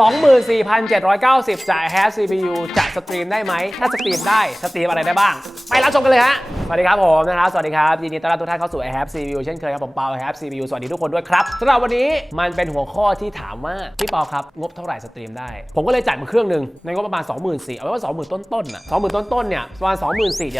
24,790จ่ายแฮ CPU จะสตรีมได้ไหม ถ้าสตรีมได้ สตรีมอะไรได้บ้าง ไปรับชมกันเลยฮะ สวัสดีครับผมนะครับ สวัสดีครับยินดีต้อนรับทุกท่านเข้าสู่ i have CPU เช่นเคยครับผมเปา i have CPU สวัสดีทุกคนด้วยครับสำหรับวันนี้มันเป็นหัวข้อที่ถามว่า พี่เปาครับ งบเท่าไหร่สตรีมได้ ผมก็เลยจัดมาเครื่องหนึ่งในงบประมาณ 24,000เอาไว้ว่า 20,000 ต้นๆน่ะ20,000 ต้นๆเนี่ยประมาณ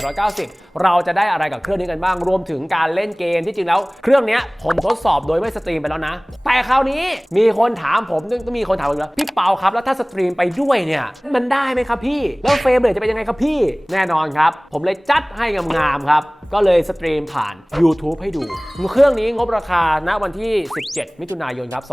24,790 เราจะได้อะไรกับเครื่องนี้กันบ้างรวมถึงการเล่นเกมที่จริงแล้วเครื่องเนี้ยผมทดสอบโดยไม่สตรีมไปแล้วนะ แต่คราวนี้มีคนถามผมซึ่งมีคนถามอีกแล้วพี่เปาครับแล้วถ้าสตรีมไปด้วยเนี่ยมันได้ไหมครับพี่ แล้วเฟรมเรทจะเป็นยังไงครับพี่ แน่นอนครับ ผมเลยจัดให้งามๆครับ ก็เลยสตรีมผ่าน YouTube ให้ดู เครื่องนี้งบราคาณวันที่ 17 มิถุนายนครับ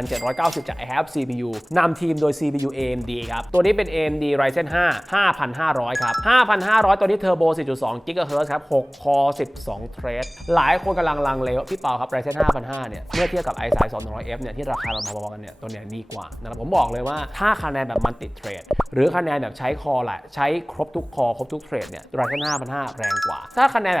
24,790 จาก i have CPU นำทีมโดย CPU AMD ครับ ตัวนี้เป็น AMD Ryzen 5 5,500 ครับ 5,500 ตัวนี้เทอร์โบ 4.2 GHz ครับ 6 คอ 12 เทรดหลายคนกำลังลังเลว่าพี่เปาครับ Ryzen 5,500 เนี่ย เมื่อเทียบกับ i3 200F เนี่ย ที่ราคาเราพอๆกันเนี่ย ตัวเนี้ยดีกว่านะครับผมบอกเลยว่าถ้าคะแนนแบบมันติดเทรดหรือคะแนนแบบใช้คอแหละใช้ครบทุกคอครบทุกเทรดเนี่ย Ryzen 5,500 แรงกว่า ถ้าคะแนนแบ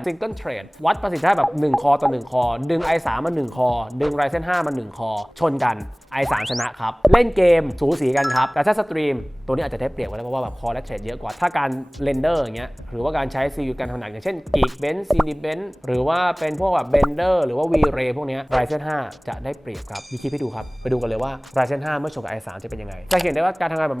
บ single trade วัดประสิทธิภาพแบบ 1 คอต่อ 1 คอ ดึง i3 มา 1 คอ ดึง Ryzen 5มา 1 คอ ชนกัน i3 ชนะครับ เล่นเกมสูสีกันครับ แต่ถ้าสตรีมตัวนี้อาจจะได้เปรียบกว่าได้เพราะว่าแบบคอและเทรดเยอะกว่า ถ้าการเรนเดอร์อย่างเงี้ยหรือว่าการใช้ CPU การทำงานอย่างเช่น Geekbench Cinebench หรือว่าเป็นพวกแบบ Blender หรือว่า V-Ray พวกเนี้ย Ryzen 5จะได้เปรียบครับมีคลิปให้ดูครับไปดูกันเลยว่า Ryzen 5เมื่อชนกับ i3 จะเป็นยังไง จะเห็นได้ว่าการทำงานแบบ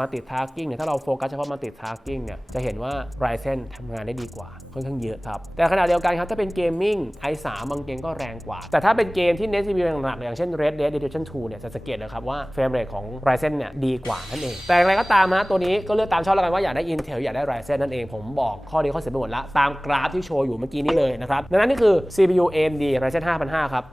multitasking เนี่ยถ้าเราโฟกัสเฉพาะ multitasking เนี่ยจะเห็นว่า Ryzen ทำงานได้ดีกว่าค่อนข้างเยอะครับแต่ณะเดียวกันครับถ้าเป็นเกมมิ่ง i3 บางเกมก็แรงกว่า แต่ถ้าเป็นเกมที่เน้น CPU หนักๆอย่างเช่น Red Dead Redemption 2 เนี่ยจะสังเกตนะครับว่าเฟรมเรทของ Ryzen เนี่ยดีกว่านั่นเอง แต่อย่างไรก็ตามฮะตัวนี้ก็เลือกตามชอบแล้วกันว่าอยากได้ Intel อยากได้ Ryzen นั่นเองผมบอกข้อดีข้อเสียไปหมดละตามกราฟที่โชว์อยู่เมื่อกี้นี้เลยนะครับดังนั้นนี่คือ CPU AMD Ryzen 5,500ครับ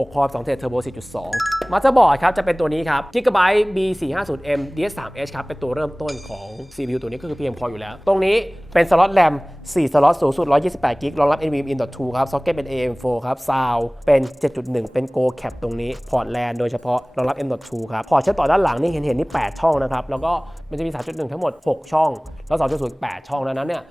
6 core 2 thread Turbo 4.2มาสเตอร์บอร์ดครับจะเป็นตัวนี้ครับ Gigabyte B450M DS3H ครับเป็นตัวเริ่มต้นของ CPU ตัวนี้ก็คือเพียงพออยู่แล้ว ตรงนี้เป็นสล็อตแรม4สล็อตสูงสุด128กิกรองรับ NVMe in.2 ครับซ็อกเก็ตเป็น AM4 ครับซาวเป็น 7.1 เป็น Go Cap ตรงนี้พอร์ตแลนโดยเฉพาะรองรับ M.2 ครับพอร์ตเชื่อมต่อด้านหลังนี่เห็นเห็นนี่ 8 ช่องนะครับ แล้วก็มันจะมี 3.1 ทั้งหมด 6 ช่อง แล้ว 2.0 8 ช่องดังนั้นเนี่ย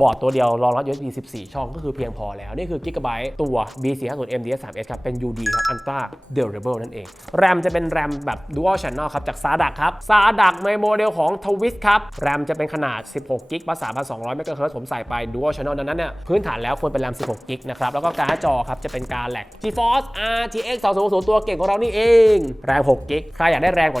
บอร์ดตัวเดียวรองรับ USB 14 ช่องก็คือเพียงพอแล้ว นี่คือ Gigabyte ตัว B450M DS3S ครับเป็น UD ครับ Ultra Durable นั่นเองแรมจะเป็นแรมแบบ Dual Channel ครับจาก SADA ครับ SADA ในโมเดลของ Twist ครับแรมจะเป็นขนาด 16กิกภาษา3,200 MHz ผมใส่ไป Dual Channel ดังนั้นเนี่ยพื้นฐานแล้วควรเป็นแรม 16กิกนะครับ แล้วก็การ์ดจอครับ จะเป็นการแหลก GeForce RTX 200ตัวเก่งของเรานี่เอง แรง6กิกใครอยากได้แรงกว่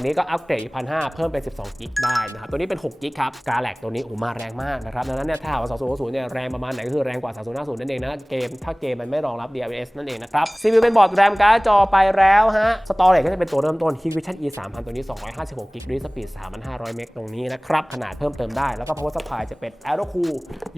านี้ก็อัปเกรด1,500 เพิ่มเป็น 12กิกได้นะครับ ตัวนี้เป็น6กิกครับการแหลกตัวนี้โอ้มาแรงมากนะครับดังนั้นเนี่ยถ้าว่า200เนี่ยแรงประมาณไหนก็คือแรงกว่า 3050 นั่นเองนะเกมถ้าเกมมันไม่รองรับ DLSS นั่นเองนะครับ CPU เป็นบอร์ดแรมการ์ดจอไปแล้วฮะสตอเรจก็จะเป็นตัวเริ่มต้น Hikvision E 3000ตัวนี้256กิกด้วยสปีด3,500เมกตรงนี้นะครับขนาดเพิ่มเติมได้แล้วก็ power supply จะเป็น AeroCool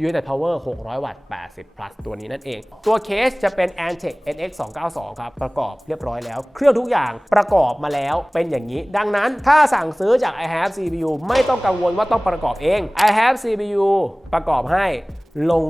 Unit Power 600 วัตต์80 plus ตัวนี้นั่นเองตัวเคสจะเป็น Antec NX 292ครับ ประกอบเรียบร้อยแล้ว เครื่องทุกอย่างประกอบมาแล้วเป็นอย่างนี้ ดังนั้นถ้าสั่งซื้อจาก i have CPU ไม่ต้องกังวลว่าต้องประกอบเอง i have CPU ประกอบให้ลง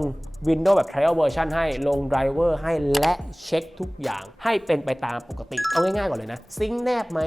Windows แบบ Trial Version ให้ลง Driver ให้และเช็คทุกอย่างให้เป็นไปตามปกติ เอาง่ายๆก่อนเลยนะ ซิงแนบไหม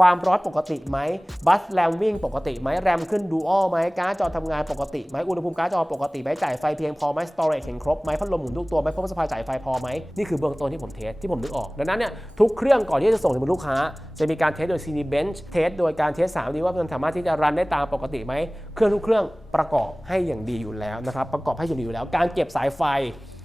ความร้อนปกติไหมบัสแรมวิ่งปกติไหมแรมขึ้นดูอัลไหมการ์ดจอทำงานปกติไหมอุณหภูมิการ์ดจอปกติไหมจ่ายไฟเพียงพอไหมสตอเรจเห็นครบไหมพัดลมหมุนทุกตัวไหมพวกสปายจ่ายไฟพอไหมนี่คือเบื้องต้นที่ผมเทสที่ผมนึกออกดังนั้นเนี่ยทุกเครื่องก่อนที่จะส่งถึงมือลูกค้า จะมีการเทสโดย Cinebench เทสโดยการเทส3ดีว่ามันสามารถที่จะรันได้ตามปกติไหมเครื่องทุกเครื่องประกอบให้อย่างดีอยู่แล้วนะครับประกอบให้อย่างดีอยู่แล้ว การเก็บสายไฟ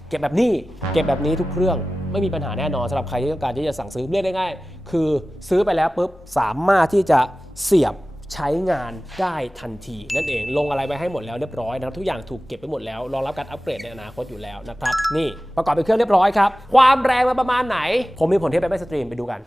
เก็บแบบนี้ เก็บแบบนี้ทุกเครื่องไม่มีปัญหาแน่นอนสำหรับใครที่ต้องการที่จะสั่งซื้อเรียกได้ง่ายคือ ซื้อไปแล้วปุ๊บสามารถที่จะเสียบใช้งานได้ทันทีนั่นเองลงอะไรไปให้หมดแล้วเรียบร้อยนะครับทุกอย่างถูกเก็บไปหมดแล้วรองรับการอัปเกรดในอนาคตอยู่แล้วนะครับนี่ประกอบเป็นเครื่องเรียบร้อยครับความแรงมันประมาณไหน ผมมีผลเทปไปไม่สตรีมไปดูกัน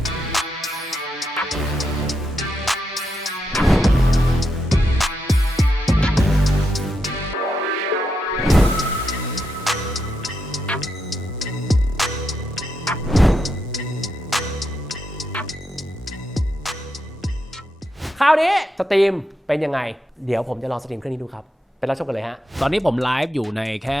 สตรีมเป็นยังไง เดี๋ยวผมจะลองสตรีมเครื่องนี้ดูครับ ไปรับชมกันเลยฮะ ตอนนี้ผมไลฟ์อยู่ในแค่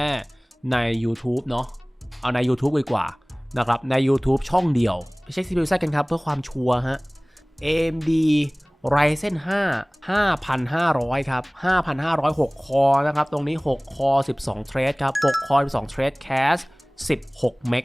ใน YouTube เนาะเอาใน YouTube ดีกว่านะครับใน YouTube ช่องเดียวไปเช็ค CPU ไซกันครับ เพื่อความชัวร์ฮะ AMD Ryzen 5 5,500 ครับ 5,506 คอนะครับ ตรงนี้ 6 คอ 12 เทรดครับ 6 คอ 12 เทรดแคส16 เมก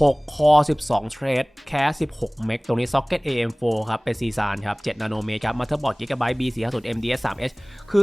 6คอ12เทรดแคส16 เมก ตรงนี้ Socket AM4 ครับ เป็น c ีซานครับ 7 นาโนเมตรครับ Motherboard Gigabyte B450 MDS 3H คือ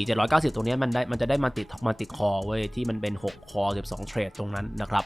24,790 ตรงนี้มันได้ มันจะได้มันติด มันติดคอเว้ย ที่มันเป็น6คอ12เทรดตรงนั้นนะครับ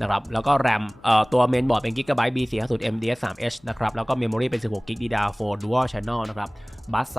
นะครับ แล้วก็ RAM เอ่อ ตัวเมนบอร์ดเป็น Gigabyte B450 MDS 3H นะครับ แล้วก็ Memory เป็น 16 GB DDR4 Dual Channel นะครับบัส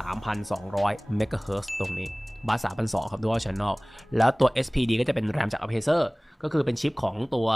3,200 MHz ตรงนี้บัส3,200 ครับ Dual Channel แล้วตัว SPD ก็จะเป็น RAM จาก Acer ก็คือเป็นชิปของตัว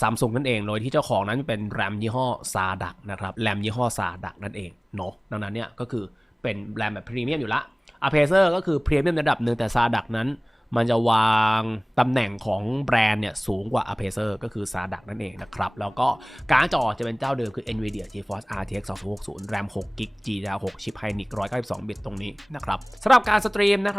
ซัมซุงนั่นเอง โดยที่เจ้าของนั้นเป็นแรมยี่ห้อซาดักนะครับแรมยี่ห้อซาดักนั่นเองเนาะดังนั้นเนี่ยก็คือเป็นแรมแบบพรีเมียมอยู่ละอะเพเซอร์ก็คือพรีเมียมระดับหนึ่งแต่ซาดักนั้น มันจะวางตำแหน่งของแบรนด์เนี่ยสูงกว่า Acer ก็คือ s a d a c นั่นเองนะครับ แล้วก็การ์ดจอจะเป็นเจ้าเดิมคือ Nvidia GeForce RTX 2060 RAM 6 GB GDDR6 ชิป Hynix 192 บิตตรงนี้นะครับสำหรับการสตรีมนะค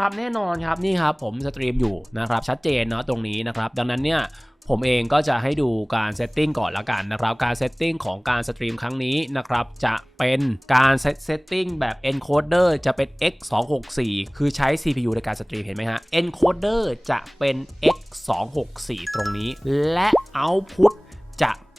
รับแน่นอนครับนี่ครับผมสตรีมอยู่นะครับชัดเจนเนาะตรงนี้นะครับดังนั้นเนี่ย ผมเองก็จะให้ดูการเซตติ้งก่อนละกันนะครับ การเซตติ้งของการสตรีมครั้งนี้นะครับจะเป็นการเซตเซตติ้งแบบ encoder จะเป็น x 2 6 4 คือใช้ CPU ในการสตรีมเห็นไหมฮะ encoder จะเป็น x 2 6 4 ตรงนี้ และ output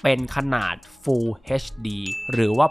เป็นขนาด Full HD หรือว่า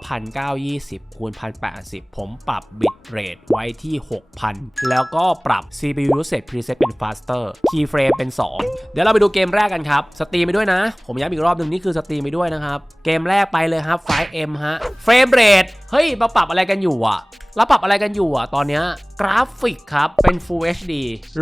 1920คูณ1080 ผมปรับ bit rate ไว้ที่ 6,000 แล้วก็ปรับ CPU usage preset เป็น faster keyframe เป็น 2 เดี๋ยวเราไปดูเกมแรกกันครับ สตรีมไปด้วยนะ ผมย้ำอีกรอบหนึ่งนี่คือสตรีมไปด้วยนะครับ เกมแรกไปเลยครับ 5M ฮะ frame rate เฮ้ยมาปรับอะไรกันอยู่อะแล้วปรับอะไรกันอยู่อะตอนนี้กราฟิกครับ เป็น Full HD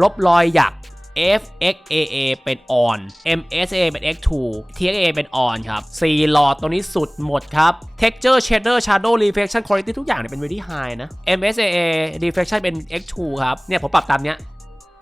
ลบรอยหยัก FXAA เป็น on MSA เป็น X2 TXA เป็น on ครับ4หลอดตรงนี้สุดหมดครับ Texture Shader Shadow Reflection Quality ทุกอย่างเนี่ยเป็น very high นะ MSAA Reflection เป็น X2 ครับ เนี่ยผมปรับตามเนี้ย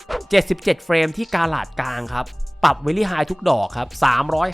77 เฟรมที่กาลาดกลางครับ ปรับ very high ทุกดอกครับ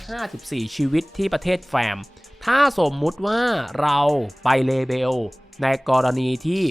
354 ชีวิตที่ประเทศแฟม ถ้าสมมุติว่าเราไปเลเบลในกรณีที่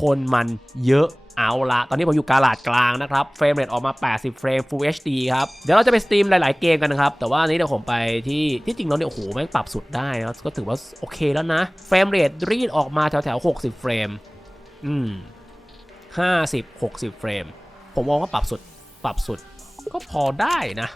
คนมันเยอะ เอาละตอนนี้ผมอยู่กาลาดกลางนะครับ เฟรมเรทออกมา 80 เฟรม Full HD ครับ เดี๋ยวเราจะไปสตรีมหลาย ๆ เกมกันนะครับ แต่ว่านนี้เดี๋ยวผมไปที่ที่จริงแล้วเนี่ยโอ้โหแม่งปรับสุดได้นะก็ถือว่าโอเคแล้วนะ เฟรมเรทรีดออกมาแถวๆ 60 เฟรม อืม 50 60 เฟรม ผมมองว่าปรับสุด ปรับสุด ก็พอได้นะ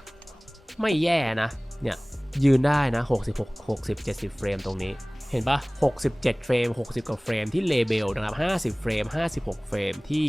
ไม่แย่นะ เนี่ยยืนได้นะ 66 60 70 เฟรมตรงนี้ เห็นปะ67 เฟรม 60 กว่าเฟรมที่เลเบลนะครับ 50 เฟรม 56 เฟรมที่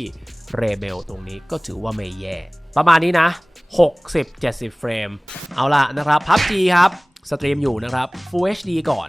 เรเบลตรงนี้ก็ถือว่าไม่แย่ ประมาณนี้นะ 60 70 เฟรม เอาละนะครับ PUBG ครับ สตรีมอยู่นะครับ Full HD ก่อน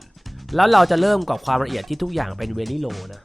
แล้วเราจะเริ่มกับความละเอียดที่ทุกอย่างเป็น Very Low นะ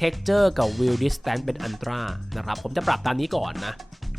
Texture กับ View Distance เป็น Ultra นะครับ ผมจะปรับตามนี้ก่อนนะ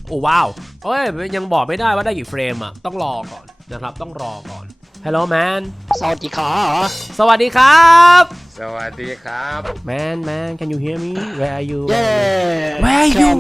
โอ้ว้าว เอ้ยยังบอกไม่ได้ว่าได้กี่เฟรมอะต้องรอก่อนนะครับ ต้องรอก่อน Hello ฮัลโหลแมนสวัสดีครับสวัสดีครับ สวัสดีครับ Man, man, can you hear me? Where are you? Yeah. Where are you?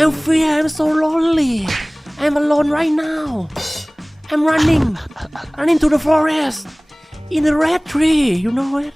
I'm free. I'm so lonely. I'm alone right now. I'm running, running to the forest, in a red tree. You know it?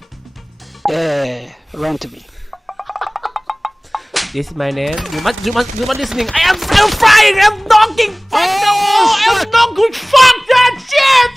yeah. Run to me. This is my name. You must, you must, you must listening. I am, I'm flying. I'm knocking. Oh, fuck no. I'm not good. Fuck that shit.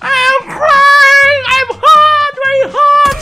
I am crying. I'm hot, very hot.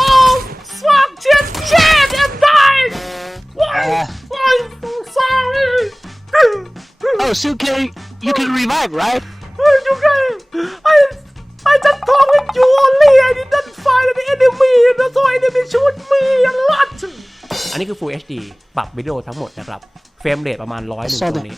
Oh, fuck shit, shit. I'm dying. Why? Ah. I'm so sorry. Oh, so you can revive, right? you guys, I, I just talk with you only. I didn't find any enemy. That's why enemy shoot me a lot. อันนี้คือ Full HD ปรับวิดีโอทั้งหมดนะครับ เฟรมเรทประมาณร้อยหนึ่ง Saw ตรงนี้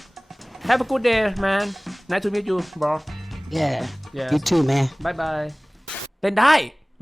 Have a good day man nice to meet you bro Yeah. Yes. You too, man. บายบายเล่นได้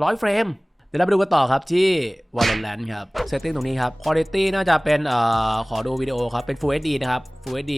ร้อยเฟรมเดี๋ยวเราไปดูกันต่อครับที่ Valorant ครับ Setting ตรงนี้ครับ Quality น่าจะเป็นเอ่อขอดูวิดีโอครับ เป็น Full HD นะครับ Full HD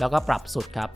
แล้วก็ปรับสุดครับ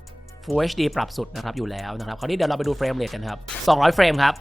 Full HD ปรับสุดนะครับอยู่แล้วนะครับ คราวนี้เดี๋ยวเราไปดูเฟรมเรทกันครับ 200 เฟรมครับ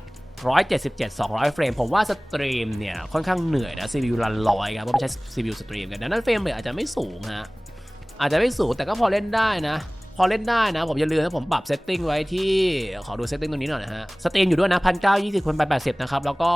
177 200 เฟรม ผมว่าสตรีมเนี่ย ค่อนข้างเหนื่อยนะ CPU รันร้อยครับ เพราะไม่ใช้ CPU สตรีมกันดังนั้นเฟรมเรทอาจจะไม่สูงฮะ อาจจะไม่สูงแต่ก็พอเล่นได้นะ พอเล่นได้นะ ผมอย่าลืมนะผมปรับเซตติ้งไว้ที่ ขอดูเซตติ้งตรงนี้หน่อยนะฮะ สตรีมอยู่ด้วยนะพันเก้ายี่สิบคนไปแปดสิบนะครับ แล้วก็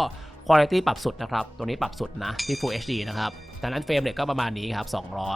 Quality ปรับสุดนะครับ ตัวนี้ปรับสุดนะที่ Full HD นะครับดังนั้นเฟรมเรทก็ประมาณนี้ครับ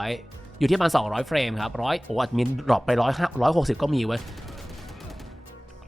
200อยู่ที่ประมาณ 200 เฟรมครับร้อยโอ้อัดมินดรอปไปร้อยห้าร้อยหกสิบก็มีเว้ย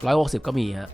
ร้อยหกสิบก็มีฮะ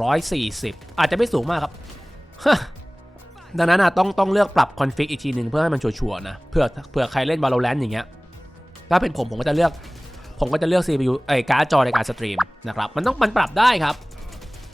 ร้อยสี่สิบอาจจะไม่สูงมากครับดังนั้นต้องต้องเลือกปรับคอนฟิกอีกทีหนึ่งเพื่อให้มันชัวร์นะเผื่อเผื่อใครเล่น Valorant อย่างเงี้ยถ้าเป็นผมผมก็จะเลือก ผมก็จะเลือก CPU ไอ้การ์ดจอในการสตรีมนะครับมันต้องมันปรับได้ครับ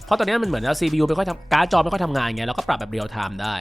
เพราะตอนนี้มันเหมือนว่า CPU ไม่ค่อยทำการ์ดจอไม่ค่อยทำงานไงเราก็ปรับแบบเรียลไทม์ได้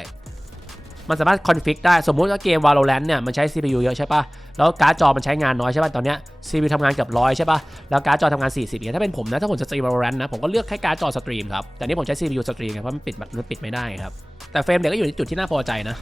มันสามารถคอนฟิกได้สมมุติว่าเกม Valorant เนี่ยมันใช้ CPU เยอะใช่ปะแล้วการ์ดจอมันใช้งานน้อยใช่ปะตอนเนี้ย CPU ทำงานเกือบร้อยใช่ปะแล้วการ์ดจอทำงาน 40เงี้ยถ้าเป็นผมนะถ้าผมจะสตรีม Valorant นะผมก็เลือกแค่การ์ดจอสตรีมครับแต่นี่ผมใช้ CPU สตรีมไงเพราะมันปิดมันปิดไม่ได้ครับแต่เฟรมเดี๋ยวก็อยู่ในจุดที่น่าพอใจนะ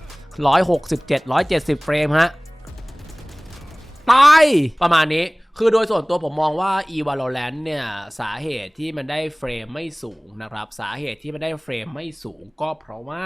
167 170เฟรมฮะตายประมาณนี้คือโดยส่วนตัวผมมองว่า e valorant เนี่ยสาเหตุที่มันได้เฟรมไม่สูงนะครับ สาเหตุที่มันได้เฟรมไม่สูงก็เพราะว่า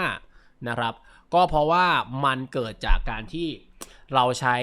นะครับ ก็เพราะว่ามันเกิดจากการที่เราใช้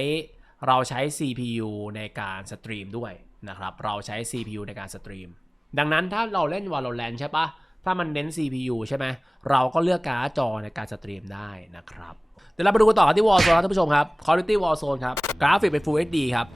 เราใช้ CPU ในการสตรีมด้วยนะครับ เราใช้ CPU ในการสตรีม ดังนั้นถ้าเราเล่น Valorant ใช่ปะถ้ามันเน้น CPU ใช่ไหม เราก็เลือกการ์ดจอในการสตรีมได้นะครับ เดี๋ยวเราไปดูกันต่อที่ Warzone ครับท่านผู้ชมครับ Quality Warzone ครับ กราฟิกเป็น Full HD ครับ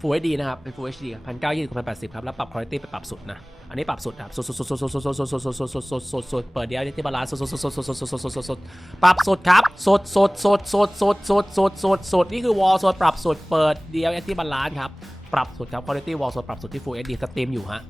Full HD นะครับ เป็น Full HD พันเก้ายี่สิบพันแปดสิบครับ แล้วปรับ Quality ไปปรับสุดนะ อันนี้ปรับสุดครับสุดสุดสุดสุดสุดสุดสุดสุดสุดสุดสุดสุดสุดสุดสุดเปิดเดียวที่บาลานซ์สุดสุดสุดสุดสุดสุดสุดสุดสุดสุดปรับสุดครับ สุดสุดสุดสุดสุดสุดสุดสุดสุดนี่คือ Warzone ปรับสุด เปิดเดียวที่บาลานซ์ครับ ปรับสุดครับ Quality Warzone ปรับสุดที่ Full HD สตรีมอยู่ฮะ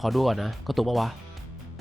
ขอดูก่อนนะ กระตุกปะวะ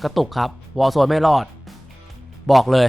กระตุกครับ Warzone ไม่รอด บอกเลย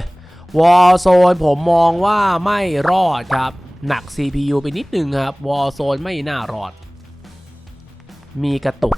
Warzone ผมมองว่าไม่รอดครับหนัก CPU ไปนิดนึงครับ Warzone ไม่น่ารอด มีกระตุก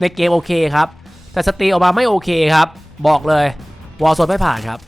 ในเกมโอเคครับ แต่สตรีออกมาไม่โอเคครับ บอกเลย Warzone ไม่ผ่านครับ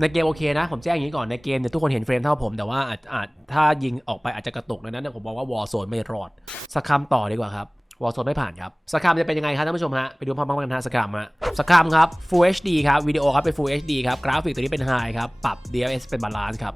ในเกมโอเคนะ ผมแจ้งอย่างนี้ก่อนในเกมเนี่ยทุกคนเห็นเฟรมเท่าผมแต่ว่าอาจอาจถ้ายิงออกไปอาจจะกระตุกดังนั้นเนยผมบอกว่า Warzone ไม่รอดสักคำต่อดีกว่าครับ Warzone ไม่ผ่านครับสครัมจะเป็นยังไงครับท่านผู้ชมฮะไปดูพร้อมๆกันฮะสครัมฮะสครัมครับ Full HD ครับวิดีโอครับเป็น Full HD ครับกราฟิกตัวนี้เป็น High ครับปรับ DLS เป็นบาลานซ์ครับ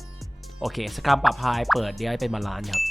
โอเคสครัมปรับ High เปิด DLS เป็นบาลานซ์ครับ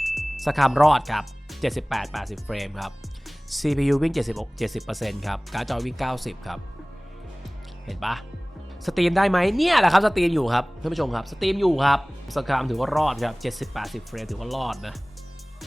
สครัมรอดครับ 78 80 เฟรมครับ CPU วิ่ง 70 70%ครับการ์ดจอวิ่ง 90 ครับ เห็นปะสตรีมได้ไหมเนี่ยแหละครับสตรีมอยู่ครับท่านผู้ชมครับสตรีมอยู่ครับสครัมถือว่ารอดครับ 70 80 เฟรมถือว่ารอดนะ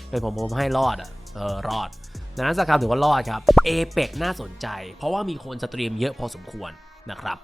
เป็นผมผมให้รอดอะเออรอดดังนั้นสกรามถือว่ารอดครับ a p e c น่าสนใจ เพราะว่ามีคนสตรีมเยอะพอสมควรนะครับ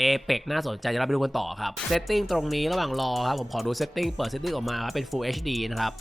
a p e c น่าสนใจเดี๋ยวเราไปดูกันต่อครับเซตติ้งตรงนี้ระหว่างรอครับ ผมขอดูเซตติ้งเปิดเซตติ้งออกมาครับเป็น Full HD นะครับ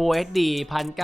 Full HD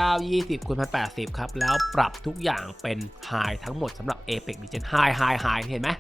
1920คูณ1080 ครับ แล้วปรับทุกอย่างเป็น High ทั้งหมดสำหรับ Apex Legends High High High เห็นไหม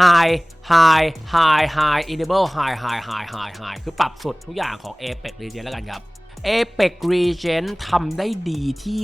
High High High High Enable High High High High High คือปรับสุดทุกอย่างของ Apex Legends แล้วกันครับ Apex Region ทำได้ดีที่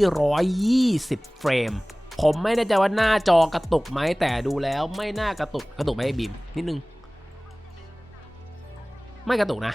120 เฟรม ผมไม่แน่ใจว่าหน้าจอกระตุกไหมแต่ดูแล้วไม่น่ากระตุกกระตุกไหมบีมนิดนึง ไม่กระตุกนะ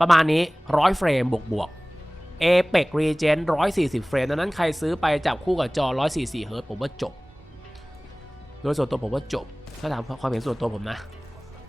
ประมาณนี้100เฟรมบวกบวก Apex Region 140 เฟรมดังนั้นใครซื้อไปจับคู่กับจอ 144 เฮิร์ตผมว่าจบ โดยส่วนตัวผมว่าจบ ถ้าถามความเห็นส่วนตัวผมนะ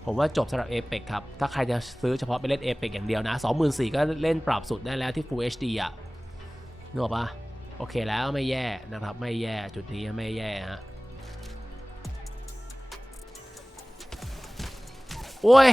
ผมว่าจบสำหรับ Apex ครับ ถ้าใครจะซื้อเฉพาะไปเล่น Apex อย่างเดียวนะ24,000ก็เล่นปรับสุดได้แล้วที่ Full HD อะนึกออกปะโอเคแล้วไม่แย่นะครับไม่แย่จุดนี้ไม่แย่ฮะโอ้ย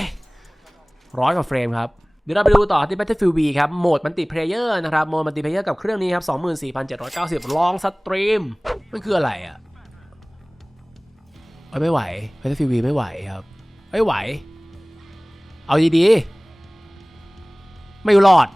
ร้อยกว่าเฟรมครับ ดี๋ยวเราไปดูต่อที่ Battlefield V ครับ โหมดมัลติเพลเยอร์นะครับ โหมดมัลติเพลเยอร์กับเครื่องนี้ครับ 24,790 ลองสตรีม มันคืออะไรอะไม่ไหว Battlefield V ไม่ไหวครับ ไม่ไหว เอาดีๆ ไม่รอด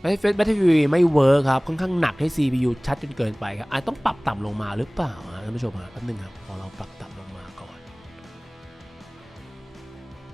แบตเตอรี่ไม่เวิร์คครับ ค่อนข้างหนักให้ CPU ชัดจนเกินไปครับอาจต้องปรับต่ำลงมาหรือเปล่าท่านผู้ชมฮะแป๊บนึงครับขอเราปรับต่ำลงมาก่อน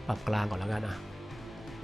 ปรับกลางก่อนแล้วกันนะ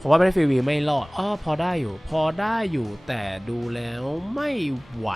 ผมว่าแบตเตอรี่ไม่รอดอ๋อพอได้อยู่ พอได้อยู่แต่ดูแล้วไม่ไหว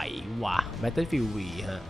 ว่ะแบตเตอรี่ฮะ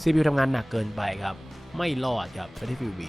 CPU ทำงานหนักเกินไปครับ ไม่รอดครับ Battlefield V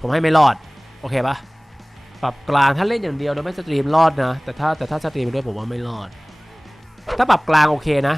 ผมให้ไม่รอด โอเคปะปรับกลางถ้าเล่นอย่างเดียวแล้วไม่สตรีมรอดนะ แต่ถ้าแต่ถ้าสตรีมด้วยผมว่าไม่รอด ถ้าปรับกลางโอเคนะ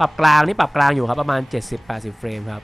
ปรับกลางนี่ปรับกลางอยู่ครับประมาณ 70-80 เฟรมครับ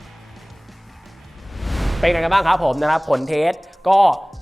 เป็นไงกันบ้างครับผมนะครับผลเทสก็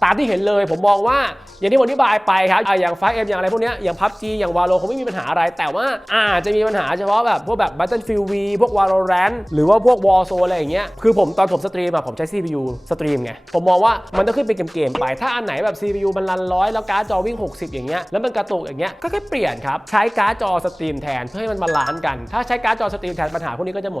ตามที่เห็นเลยผมมองว่า อย่างที่ผมอธิบายไปครับอะอย่าง 5M อย่างอะไรพวกเนี้ยอย่าง PUBG อย่าง Valo คงไม่มีปัญหาอะไร แต่ว่าอาจจะมีปัญหาเฉพาะแบบพวกแบบ Battlefield V พวก Valorant หรือว่าพวก Warzone อะไรอย่างเงี้ยคือผมตอนผมสตรีมอะผมใช้ CPU สตรีมไงผมมองว่ามันต้องขึ้นเป็นเกมๆไป ถ้าอันไหนแบบ CPU มันรันร้อยแล้วการ์ดจอวิ่ง 60 อย่างเงี้ยแล้วมันกระตุกอย่างเงี้ยก็แค่เปลี่ยนครับใช้การ์ดจอสตรีมแทนเพื่อให้มันบาลานซ์กัน ถ้าใช้การ์ดจอสตรีมแทนปัญหาพวกนี้ก็จะหม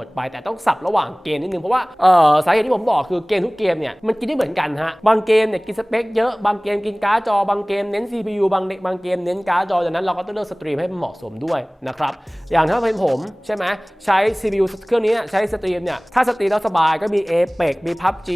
ดไป แต่ต้องสับระหว่างเกมนิดนึงเพราะว่าเออสาเหตุที่ผมบอกคือเกมทุกเกมเนี่ยมันกินได้เหมือนกันฮะบางเกมเนี่ยกินสเปคเยอะบางเกมกินการ์ดจอบางเกมเน้น CPU บางบางเกมเน้นการ์ดจอดังนั้นเราก็ต้องเลือกสตรีมให้มันเหมาะสมด้วยนะครับอย่างถ้าเป็นผมใช่ไหมใช้ CPU เครื่องนี้ใช้สตรีมเนี่ยถ้าสตรีมแล้วสบายก็มี Apex มี PUBG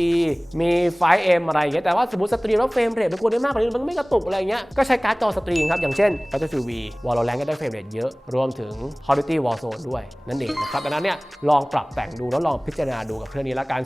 มี 5M อะไรอย่างเงี้ยแต่ว่าสมมติสตรีมแล้วเฟรมเรทมันควรได้มากกว่านี้มันไม่กระตุกอะไรอย่างเงี้ยก็ใช้การ์ดจอสตรีมครับอย่างเช่น Battlefield V Valorant ก็ได้เฟรมเรทเยอะรวมถึง Call of Duty Warzone ด้วยนั่นเองนะครับดังนั้นเนี่ยลองปรับแต่งดูแล้วลองพิจารณาดูกับเครื่องนี้ละกัน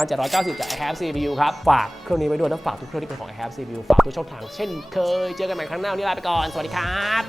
24,790จาก i have CPU ครับฝากเครื่องนี้ไว้ด้วยแล้วฝากทุกเครื่องที่เป็นของ i have CPU ฝากทุกช่องทางเช่นเคย เจอกันใหม่ครั้งหน้าวันนี้ลาไปก่อน สวัสดีครับ